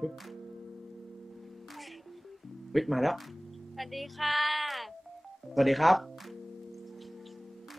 ปึ๊บวิมาแล้ว สวัสดีค่ะ สวัสดีครับ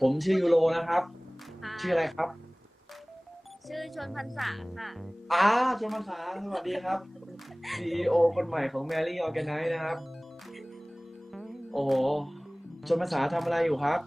ผมชื่อยูโรนะครับค่ะชื่ออะไรครับ ชื่อชนพันษาค่ะอ้าชมภาษาสวัสดีครับ CEO คนใหม่ของ Mary Organize นะครับ โอ้โหชมภาษาทำอะไรอยู่ครับ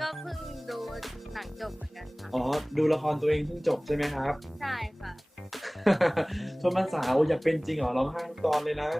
ก็เพิ่งดูหนังจบเหมือนกันค่ะ อ๋อ ดูละครตัวเองเพิ่งจบใช่ไหมครับ ใช่ค่ะชมภาษาโอ้อยากเป็นจริงเหรอร้องไห้ทุกตอนเลยนะ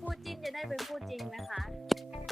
คู่จิ้นจะได้เป็นคู่จริงนะคะ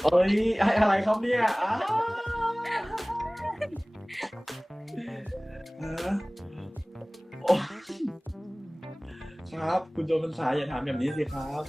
เอ้ยไอ้อะไรครับเนี่ยอ้าวฮะโอ้ครับ คุณโจมพรรษาอย่าถามแบบนี้สิครับ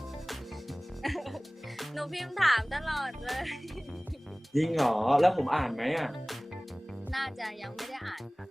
หนูพิมพ์ถามตลอดเลย จริงเหรอ แล้วผมอ่านไหมอะน่าจะยังไม่ได้อ่านค่ะ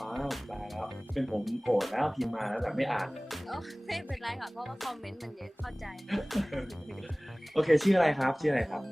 อ้าวตายแล้ว เป็นผมโกรธแล้วพิมพ์มาแล้วแต่ไม่อ่าน โอ้ไม่เป็นไรค่ะ เพราะว่าคอมเมนต์มันเยอะเข้าใจโอเค ชื่ออะไรครับ ชื่ออะไรครับ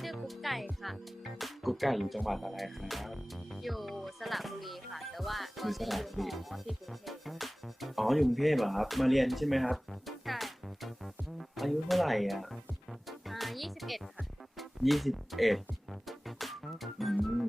ชื่อกุ๊กไก่ค่ะ กุ๊กไก่อยู่จังหวัดอะไรครับ อยู่สระบุรีค่ะ แต่ว่าตอนนี้อยู่หอที่กรุงเทพอ๋อ อยู่กรุงเทพเหรอครับ มาเรียนใช่ไหมครับ ใช่อายุเท่าไหร่อะอ่า21 ค่ะยี่สิบ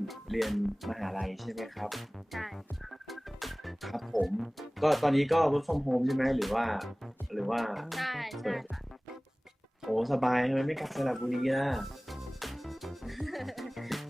เอ็ดอืมเรียนมหาลัยใช่ไหมครับ ใช่ ครับผม ก็ตอนนี้ก็ work from home ใช่ไหมหรือว่า หรือว่าใช่ใช่ค่ะ โอ้สบายทำไมไม่กลับสระบุรีล่ะ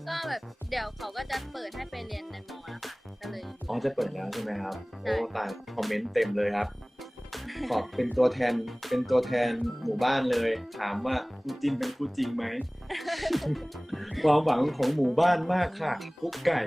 ก็แบบเดี๋ยวเขาก็จะเปิดให้ไปเรียนในมอแล้วค่ะก็เลย อ๋อจะเปิดแล้วใช่ไหมครับใช่โอ้ตายคอมเมนต์เต็มเลยครับ ขอเป็นตัวแทนเป็นตัวแทนหมู่บ้านเลย ถามว่าคู่จิ้นเป็นคู่จริงไหม ความหวังของหมู่บ้านมากค่ะกุ๊กไก่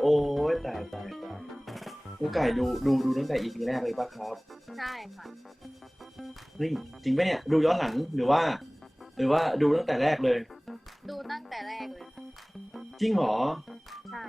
โอ้ยตายตายตายกุ๊กไก่ดูดูดูตั้งแต่ EP แรกเลยปะครับ ใช่ค่ะเฮ้ยจริงปะเนี่ยดูย้อนหลังหรือว่า หรือว่าดูตั้งแต่แรกเลย ดูตั้งแต่แรกเลยค่ะจริงเหรอ ใช่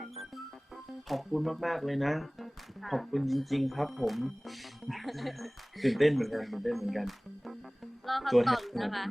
ขอบคุณมาก ๆ เลยนะค่ะ ขอบคุณจริง ๆ ครับผมตื่นเต้นเหมือนกันตื่นเต้นเหมือนกัน รอตัวคำแทตอนบอยู่นะคะ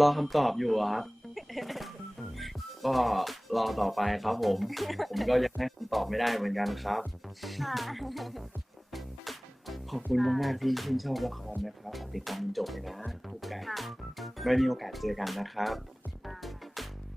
รอคำตอบอยู่อะครับ ก็รอต่อไปครับผม ผมก็ยังให้คำตอบไม่ได้เหมือนกันครับค่ะขอบคุณมากๆที่ชื่นชอบละครนะครับฝากติดตามจนจบเลยนะกุ๊กไก่ค่ะไม่มีโอกาสเจอกันนะครับค่ะ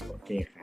โอเคครับ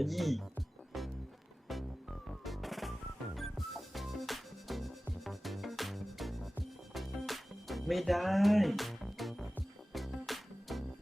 ยไม่ได้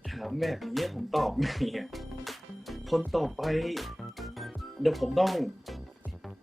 ถามแบบนี้ผมตอบไงอะคนต่อไป เดี๋ยวผมต้อง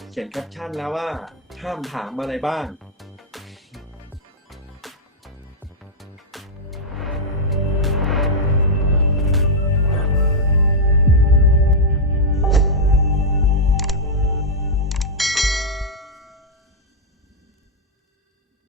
เขียนแคปชั่นแล้วว่า ห้ามถามอะไรบ้าง